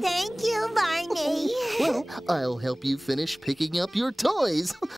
Thank you, Barney. Well, I'll help you finish picking up your toys.